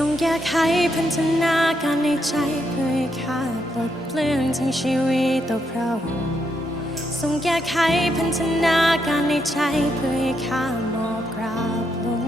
ทรงแก้ไขพันธนาการในใจเพื่อให้ข้าปลดเปลื้องทั้งชีวิตต่อพระองค์ทรงแก้ไขพันธนาการในใจเพื่อให้ข้ามอบกราบลง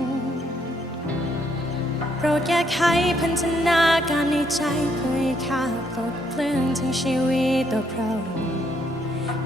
โปรดแก้ไขพันธนาการในใจเพื่อให้ข้าปลดเปลื้องทั้งชีวิตต่อพระองค์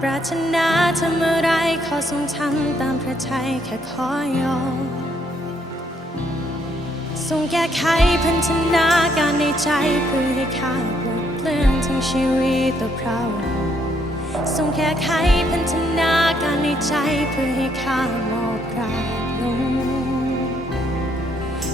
ปรารถนาทำอะไรขอทรงทำตามพระทัยแค่ขอยอม ทรงแก้ไขพันธนาการในใจเพื่อให้ข้าปลดเปลื้องทั้งชีวิตต่อพระองค์ทรงแก้ไขพันธนาการในใจเพื่อให้ข้ามอบกราบลง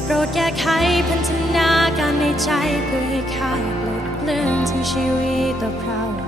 โปรดแก้ไขพันธนาการในใจเพื่อให้ข้าปลดเปลื้องทั้งชีวิตต่อพระองค์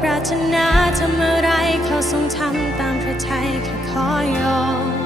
ปรารถนาทำอะไรขอทรงทำตามพระทัยแค่ขอยอม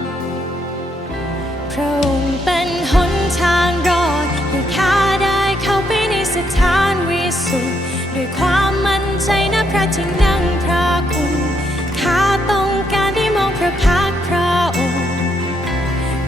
ระองค์เป็นหนทางรอดให้ข้าได้เข้าไปในสถานวิสุทธิ์ด้วยความมั่นใจนะพระที่นั่งพระคุณข้าต้องการได้มองพระพักพระองค์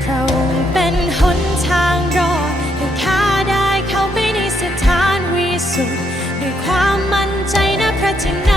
พระองค์เป็นหนทางรอดให้ข้าได้เข้าไปในสถานวิสุทธิ์ด้วยความมั่นใจนะพระที่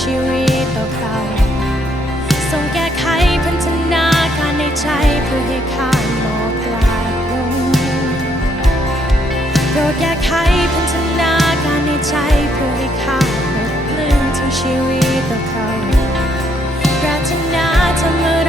ชีวิตต่อพระองค์ทรงแก้ไขพันธนาการในใจเพื่อให้ข้ามโลกราบลงโปรดแก้ไขพันธนาการในใจเพื่อให้ข้าหมดเรื่องทั้งชีวิตต่อเขาปรารถนาจะมือ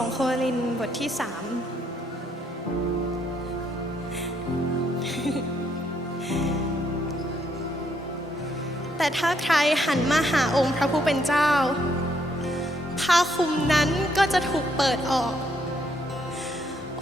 2 โครินบทที่ 3 แต่ถ้าใครหันมาหาองค์พระผู้เป็นเจ้า ผ้าคลุมนั้นก็จะถูกเปิดออก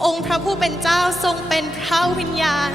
องค์พระผู้เป็นเจ้าทรงเป็นพระวิญญาณ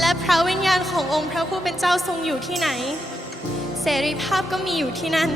และพระวิญญาณขององค์พระผู้เป็นเจ้าทรงอยู่ที่ไหน เสรีภาพก็มีอยู่ที่นั่น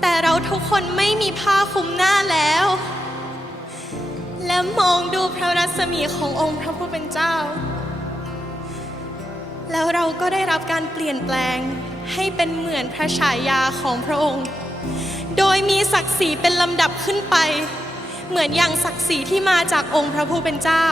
แต่เราทุกคนไม่มีผ้าคลุมหน้าแล้ว และมองดูพระรัศมีขององค์พระผู้เป็นเจ้า แล้วเราก็ได้รับการเปลี่ยนแปลงให้เป็นเหมือนพระฉายาของพระองค์ โดยมีศักดิ์ศรีเป็นลำดับขึ้นไป เหมือนอย่างศักดิ์ศรีที่มาจากองค์พระผู้เป็นเจ้า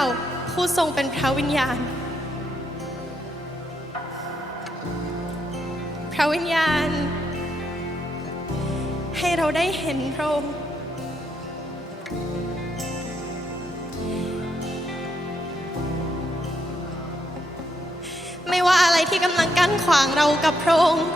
ผู้ทรงเป็นพระวิญญาณ พระวิญญาณ ให้เราได้เห็นพระองค์ไม่ว่าอะไรที่กำลังกั้นขวางเรากับพระองค์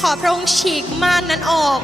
ขอพระองค์ฉีกม่านนั้นออก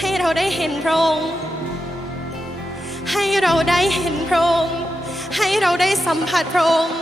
ให้เราได้เห็นพระองค์ ให้เราได้เห็นพระองค์ ให้เราได้สัมผัสพระองค์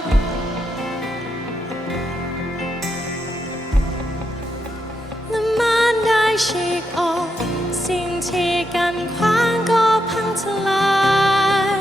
ฉีกออก สิ่งที่กันขวางก็พังทลาย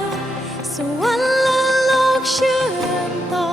สวรรค์และโลกเชื่อมต่อ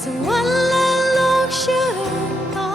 สวรรค์และโลกเชื่อมต่อ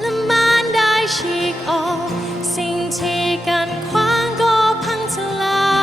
และมานได้ฉีกออก สิ่งที่กันขวางก็พังทลา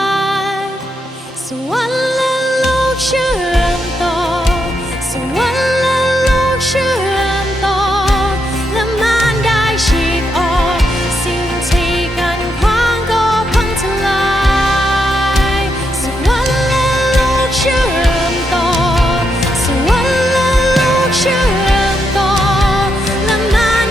ยสวรรค์และโลกเชื่อ